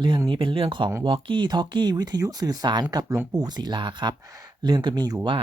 เรื่องนี้เป็นเรื่องของ Walkie Talkie วิทยุสื่อสารกับหลวงปู่ศิลาครับ เรื่องก็มีอยู่ว่า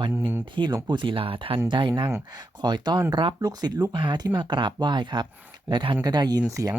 วันหนึ่งที่หลวงปู่ศิลาท่านได้นั่ง คอยต้อนรับลูกศิษย์ลูกหาที่มากราบไหว้ครับ และท่านก็ได้ยินเสียง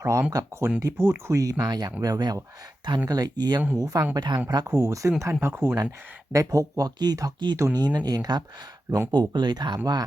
พร้อมกับคนที่พูดคุยมาอย่างแววๆท่านก็เลยเอียงหูฟังไปทางพระครู ซึ่งท่านพระครูนั้น ได้พก Walkie Talkie ตัวนี้นั่นเองครับ หลวงปู่ก็เลยถามว่า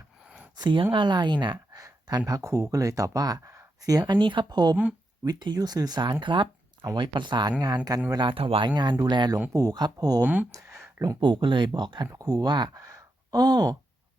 เสียงอะไรน่ะ ท่านพระครูก็เลยตอบว่า เสียงอันนี้ครับผม วิทยุสื่อสารครับ เอาไว้ประสานงานกันเวลาถวายงานดูแลหลวงปู่ครับผม หลวงปู่ก็เลยบอกท่านพระครูว่า โอ้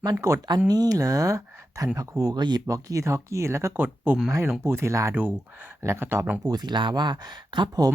มันกดอันนี้เหรอ ท่านพระครูก็หยิบบอกกี้ทอกกี้แล้วก็กดปุ่มให้หลวงปู่ศิลาดู แล้วก็ตอบหลวงปู่ศิลาว่า ครับผม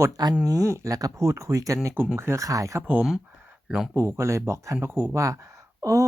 กดอันนี้แล้วก็พูดคุยกันในกลุ่มเครือข่ายครับผม หลวงปู่ก็เลยบอกท่านพระครูว่า โอ้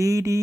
ดีดี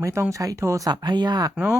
ไม่ต้องใช้โทรศัพท์ให้ยากเนาะ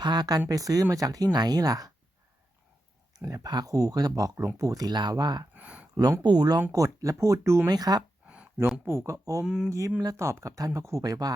พากันไปซื้อมาจากที่ไหนล่ะ และพระครูก็จะบอกหลวงปู่ศิลาว่า หลวงปู่ลองกดและพูดดูไหมครับ หลวงปู่ก็อมยิ้มและตอบกับท่านพระครูไปว่า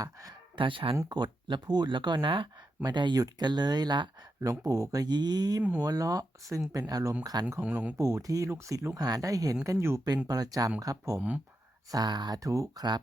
ถ้าฉันกดและพูดแล้วก็นะ ไม่ได้หยุดกันเลยละ หลวงปู่ก็ยิ้มหัวเราะ ซึ่งเป็นอารมณ์ขันของหลวงปู่ที่ลูกศิษย์ลูกหาได้เห็นกันอยู่เป็นประจำครับผม สาธุครับ